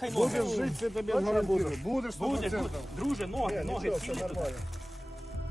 Хай ноги. Будеш жити, це тобі гарантую. Будеш Буде, 100%. буде. Друже, ноги, ноги, Нічого, цілі туди.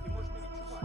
Ти можеш не відчувати.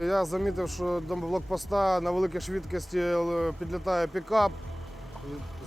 Я замітив, що до блокпоста на великій швидкості е, підлітає пікап.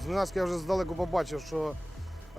Зненацька я вже здалеку побачив, що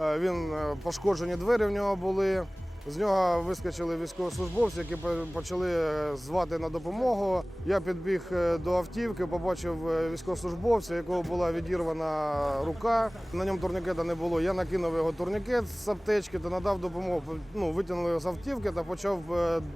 е, він е, пошкоджені двері в нього були. З нього вискочили військовослужбовці, які почали е, звати на допомогу. Я підбіг е, до автівки, побачив е, військовослужбовця, якого була відірвана рука. На ньому турнікета не було. Я накинув його турнікет з аптечки та надав допомогу. Ну, витягнули його з автівки та почав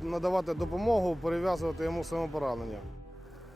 надавати допомогу, перев'язувати йому самопоранення.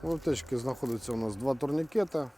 В аптечці знаходиться у нас два турнікета.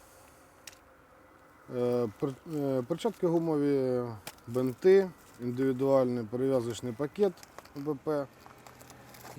Пер- Перчатки гумові, бинти, індивідуальний перев'язочний пакет БП.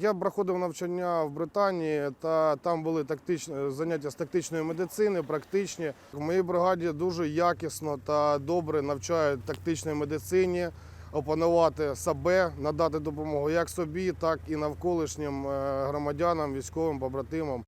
Я проходив навчання в Британії, та там були тактичні заняття з тактичної медицини, практичні. В моїй бригаді дуже якісно та добре навчають тактичній медицині, опанувати себе, надати допомогу як собі, так і навколишнім е, громадянам, військовим побратимам.